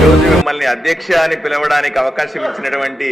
ఈరోజు మిమ్మల్ని అధ్యక్ష అని పిలవడానికి అవకాశం ఇచ్చినటువంటి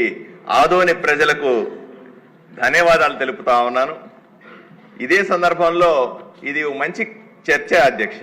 ఆదోని ప్రజలకు ధన్యవాదాలు తెలుపుతా ఉన్నాను. ఇదే సందర్భంలో ఇది ఒక మంచి చర్చ అధ్యక్ష.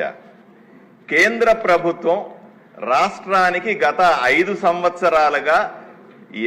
కేంద్ర ప్రభుత్వం రాష్ట్రానికి గత ఐదు సంవత్సరాలుగా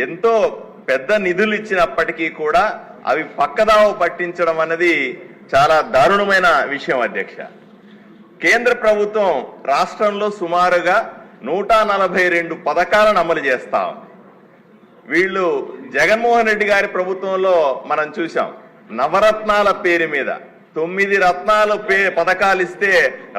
ఎంతో పెద్ద నిధులు ఇచ్చినప్పటికీ కూడా అవి పక్కదావ పట్టించడం అన్నది చాలా దారుణమైన విషయం అధ్యక్ష. కేంద్ర ప్రభుత్వం రాష్ట్రంలో సుమారుగా నూట నలభై రెండు పథకాలను అమలు చేస్తాం. వీళ్ళు జగన్మోహన్ రెడ్డి గారి ప్రభుత్వంలో మనం చూసాం నవరత్నాల పేరు మీద తొమ్మిది రత్నాలు పే పథకాలు ఇస్తే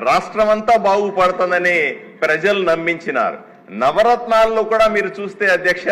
రాష్ట్రమంతా బాగుపడుతుందని ప్రజలు నమ్మించినారు. నవరత్నాల్లో కూడా మీరు చూస్తే అధ్యక్ష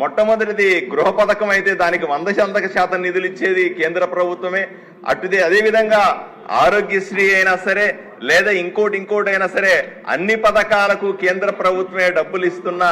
మొట్టమొదటిది గృహ పథకం అయితే దానికి వంద శాతం శాతం నిధులు ఇచ్చేది కేంద్ర ప్రభుత్వమే. అటుదే అదే విధంగా ఆరోగ్యశ్రీ అయినా సరే లేదా ఇంకోటి ఇంకోటి అయినా సరే అన్ని పథకాలకు కేంద్ర ప్రభుత్వమే డబ్బులు ఇస్తున్నా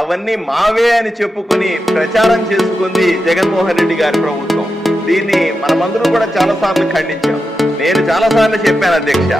అవన్నీ మావే అని చెప్పుకొని ప్రచారం చేసుకుంది జగన్మోహన్ రెడ్డి గారి ప్రభుత్వం. దీన్ని మనమందరూ కూడా చాలా సార్లు ఖండించాం. నేను చాలా సార్లు చెప్పాను అధ్యక్ష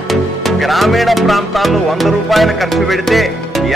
గ్రామీణ ప్రాంతాల్లో వంద రూపాయలు ఖర్చు పెడితే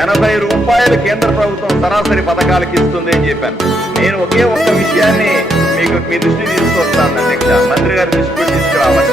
ఎనభై రూపాయలు కేంద్ర ప్రభుత్వం సరాసరి పథకాలకు ఇస్తుంది అని చెప్పాను. నేను ఒకే ఒక్క విషయాన్ని మీకు మీ దృష్టి తీసుకొస్తాను అధ్యక్ష. మంత్రి గారి దృష్టికి తీసుకురావాలి.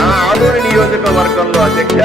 నా ఆదోని నియోజకవర్గంలో అధ్యక్ష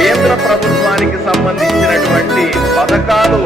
కేంద్ర ప్రభుత్వానికి సంబంధించినటువంటి పథకాలు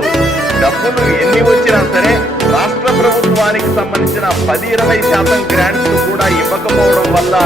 డబ్బులు ఎన్ని వచ్చినా సరే రాష్ట్ర ప్రభుత్వానికి సంబంధించిన పది ఇరవై శాతం గ్రాంట్స్ కూడా ఇవ్వకపోవడం వల్ల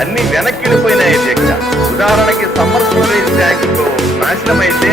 అన్ని వెనక్కిడిపోయినాయి అధ్యక్ష. ఉదాహరణకి సమ్మర్ స్టోరేజ్ ట్యాంకులు నాశనమైతే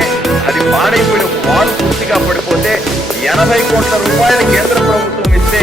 పూర్తిగా పడిపోతే ఎనభై కోట్ల రూపాయలు కేంద్ర ప్రభుత్వం ఇస్తే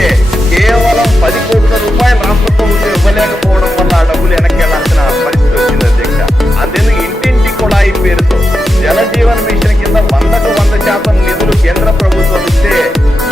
కేవలం పది కోట్ల రూపాయలు రాష్ట్ర ప్రభుత్వం ఇవ్వలేకపోవడం వల్ల ఆ డబ్బులు వెనక్కి వెళ్ళాల్సిన పరిస్థితి వచ్చింది అధ్యక్ష. అంతేందుకు ఇంటింటి కుళాయి పేరుతో జల జీవన్ మిషన్ కింద వందకు వంద శాతం నిధులు కేంద్ర ప్రభుత్వం ఇస్తే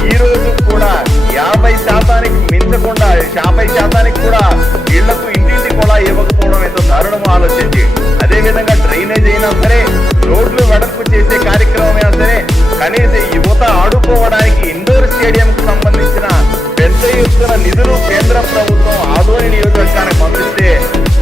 ఈ రోజు కూడా యాభై శాతానికి మించకుండా యాభై శాతానికి కూడా ఇళ్ళకు ఇంటింటి కుళాయి ఇవ్వకపోవడం ఎంతో దారుణం ఆలోచించి అదేవిధంగా డ్రైనేజ్ అయినా సరే రోడ్లు కేంద్ర ప్రభుత్వం ఆదోని నియోజకవర్గానికి పంపిస్తే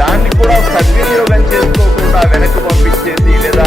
దాన్ని కూడా సద్వినియోగం చేసుకోకుండా వెనక్కి పంపించేసి లేదా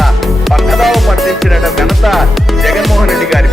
పక్కదావ పట్టించిన ఘనత జగన్మోహన్ రెడ్డి గారి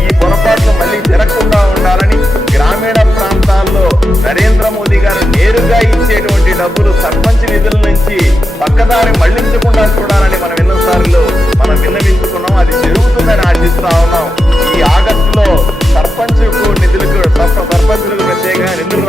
ఈ పొరపాట్లు మళ్ళీ జరగకుండా ఉండాలని గ్రామీణ ప్రాంతాల్లో నరేంద్ర మోదీ గారు నేరుగా ఇచ్చేటువంటి డబ్బులు సర్పంచ్ నిధుల నుంచి పక్కదారి మళ్ళించకుండా చూడాలని మనం ఎన్నోసార్లు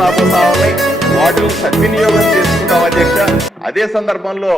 రాబోతా ఉన్నాయి వాటిని సద్వినియోగం చేసుకుంటాం అధ్యక్ష. అదే సందర్భంలో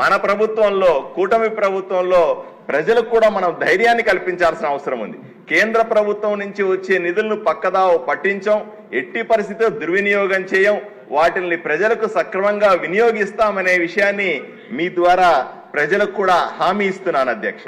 మన ప్రభుత్వంలో కూటమి ప్రభుత్వంలో ప్రజలకు కూడా మనం ధైర్యాన్ని కల్పించాల్సిన అవసరం ఉంది. కేంద్ర ప్రభుత్వం నుంచి వచ్చే నిధులను పక్కదావ పట్టించాం ఎట్టి పరిస్థితిలో దుర్వినియోగం చేయం వాటిని ప్రజలకు సక్రమంగా వినియోగిస్తామనే విషయాన్ని మీ ద్వారా ప్రజలకు కూడా హామీ ఇస్తున్నాను అధ్యక్ష.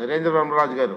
నరేంద్ర రామరాజు గారు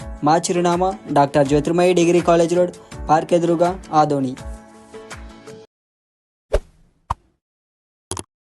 మా చిరునామా doctor Jyothirmayi degree college road park ఎదురుగా ఆదోని.